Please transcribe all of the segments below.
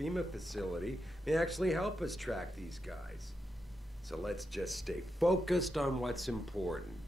FEMA facility may actually help us track these guys. So let's just stay focused on what's important.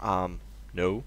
Um, no.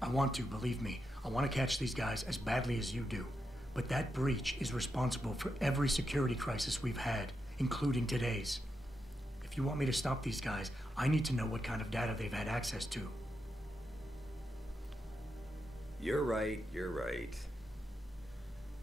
I want to, believe me. I want to catch these guys as badly as you do. But that breach is responsible for every security crisis we've had, including today's. If you want me to stop these guys, I need to know what kind of data they've had access to. You're right, you're right.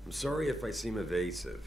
I'm sorry if I seem evasive.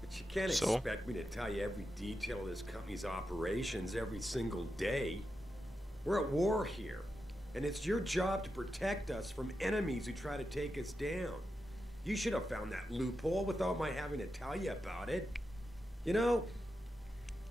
But you can't So? expect me to tell you every detail of this company's operations every single day. We're at war here, and it's your job to protect us from enemies who try to take us down. You should have found that loophole without my having to tell you about it. You know,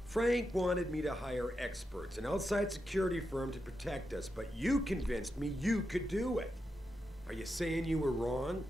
Frank wanted me to hire experts, an outside security firm to protect us, but you convinced me you could do it. Are you saying you were wrong?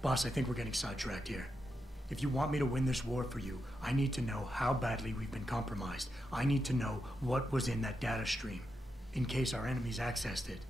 Boss, I think we're getting sidetracked here. If you want me to win this war for you, I need to know how badly we've been compromised. I need to know what was in that data stream, in case our enemies accessed it.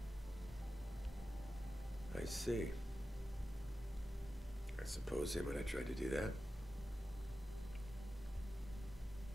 I see. I suppose they might have tried to do that.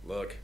Look,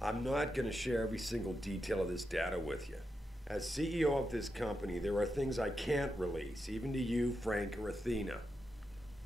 I'm not going to share every single detail of this data with you. As CEO of this company, there are things I can't release, even to you, Frank, or Athena.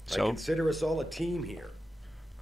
So? I consider us all a team here,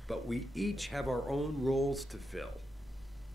but we each have our own roles to fill.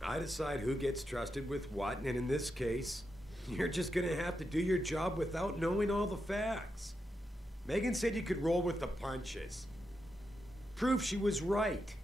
I decide who gets trusted with what, and in this case, you're just gonna have to do your job without knowing all the facts. Megan said you could roll with the punches. Proof she was right.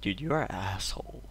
Dude, you're an asshole.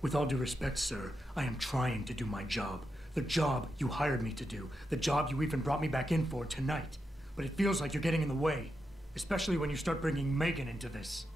With all due respect, sir, I am trying to do my job. The job you hired me to do. The job you even brought me back in for tonight. But it feels like you're getting in the way. Especially when you start bringing Megan into this.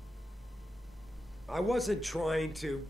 I wasn't trying to.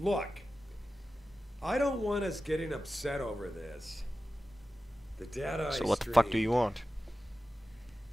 Look, I don't want us getting upset over this. The data So I what the fuck do you want?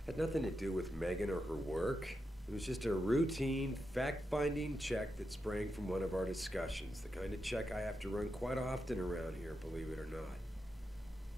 Had nothing to do with Megan or her work. It was just a routine, fact-finding check that sprang from one of our discussions. The kind of check I have to run quite often around here, believe it or not.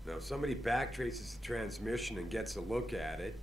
Now, if somebody backtraces the transmission and gets a look at it,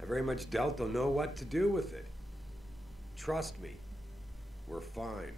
I very much doubt they'll know what to do with it. Trust me, we're fine.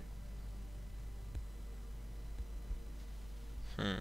Hmm.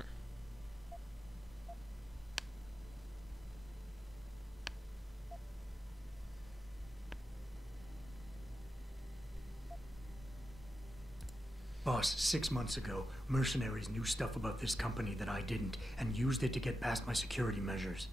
Boss, six months ago, mercenaries knew stuff about this company that I didn't and used it to get past my security measures.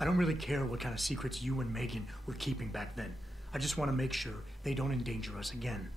I don't really care what kind of secrets you and Megan were keeping back then. I just want to make sure they don't endanger us again.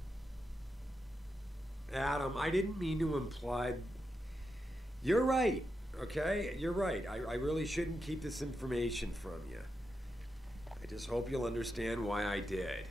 Adam, I didn't mean to imply. You're right, okay? You're right. I, I really shouldn't keep this information from you. I just hope you'll understand why I did.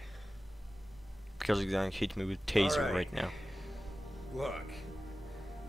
Because you're gonna hit me with taser Alright. right now. Look,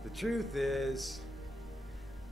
the truth is,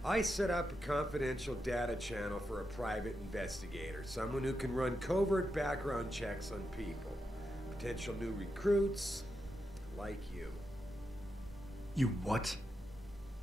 I set up a confidential data channel for a private investigator, someone who can run covert background checks on people, potential new recruits, like you. You what?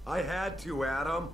I had to, Adam.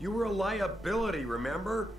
You were a liability, remember?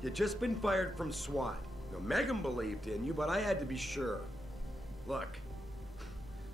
You'd just been fired from SWAT. Now, Megan believed in you, but I had to be sure. Look,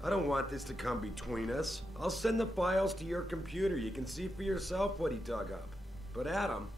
I don't want this to come between us. I'll send the files to your computer. You can see for yourself what he dug up. But, Adam,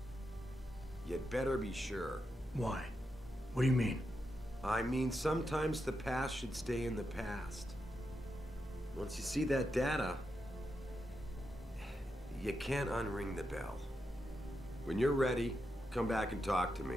you'd better be sure. Why? What do you mean? I mean, sometimes the past should stay in the past. Once you see that data, you can't unring the bell. When you're ready, come back and talk to me.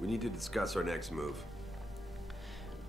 We need to discuss our next move.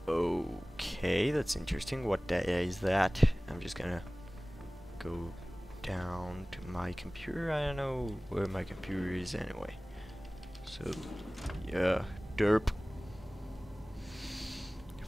Okay, that's interesting. What data is that? I'm just gonna go down to my computer. I don't know where my computer is anyway. So, yeah, derp.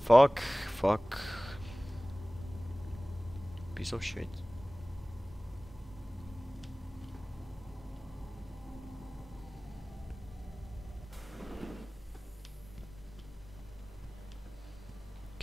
Fuck, fuck. Piece of shit.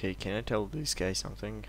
Okay, can I tell this guy something?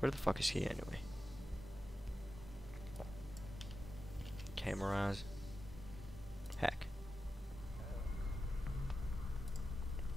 Where the fuck is he anyway? Cameras. Heck.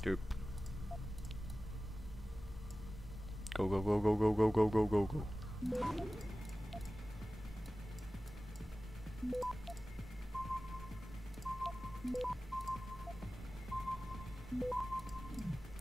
Doop. Go go go go go go go go go go.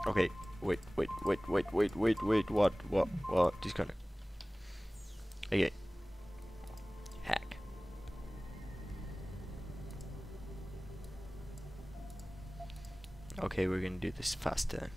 Okay, wait, wait, wait, wait, wait, wait, wait, what, what, what, disconnect. Okay. Hack. Okay, we're gonna do this faster.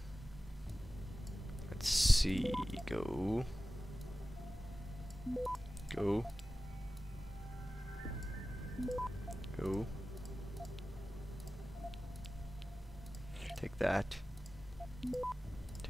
Let's see, go. Go. Go. Take that.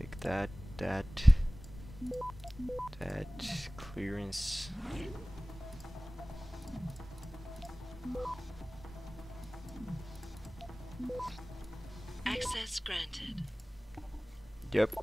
Take that, that, that, clearance. Access granted. Yep.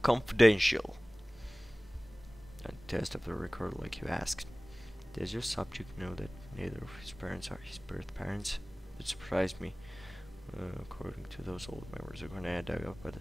Confidential. And test of the record like you asked. Does your subject know that neither of his parents are his birth parents? It surprised me. Uh, according to those old members of Grenada dug up by the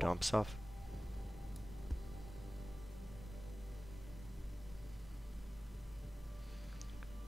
dump stuff.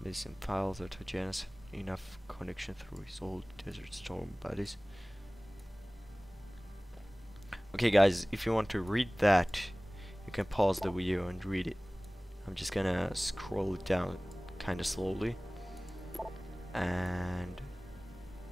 Missing files that to Janus enough connection through his old Desert Storm buddies. Okay guys, if you want to read that, you can pause the video and read it. I'm just gonna scroll it down kinda slowly. And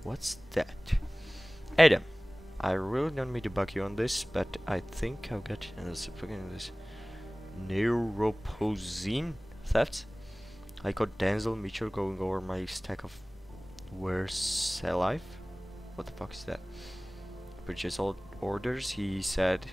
what's that? Adam, I really don't mean to bug you on this, but I think I've got this Neuropozyne thefts. I got Denzel Mitchell going over my stack of Where's Alive? What the fuck is that? Purchase all orders. He said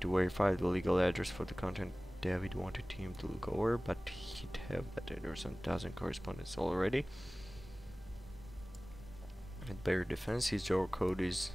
to verify the legal address for the content David wanted him to look over, but he'd have that address on dozen correspondence already. At Bear Defense, his door code is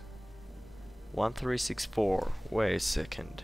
1364. Wait a second.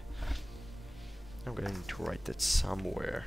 I'm going to write that somewhere.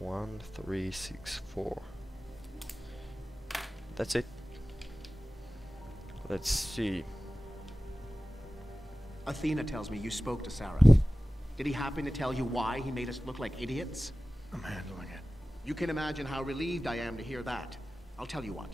1364. That's it. Let's see. Athena tells me you spoke to Sarif. Did he happen to tell you why he made us look like idiots? I'm handling it. You can imagine how relieved I am to hear that. I'll tell you what.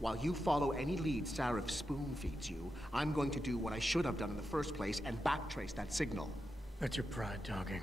While you follow any lead Sarif spoon feeds you, I'm going to do what I should have done in the first place and backtrace that signal. That's your pride talking.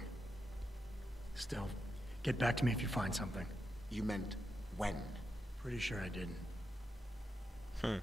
Still, get back to me if you find something. You meant when? Pretty sure I didn't. Hmm.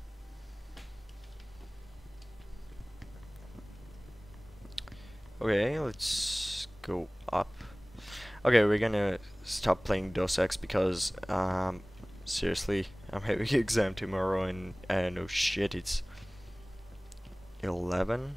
Okay, let's go up. Okay, we're gonna stop playing Deus Ex because, um, seriously, I'm having exam tomorrow and I know shit, it's 11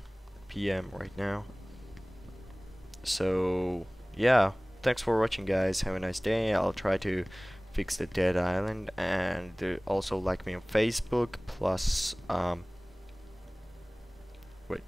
p.m. right now. So, yeah, thanks for watching guys, have a nice day, I'll try to fix the dead island and uh, also like me on Facebook plus, um, wait,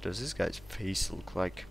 does this guy's face look like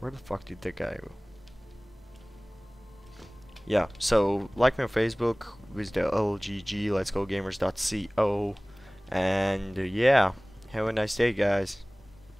Where the fuck did that guy go? Yeah, so like me on Facebook with the LGG Let's Go Gamers.co and uh, yeah, have a nice day guys.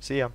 See ya.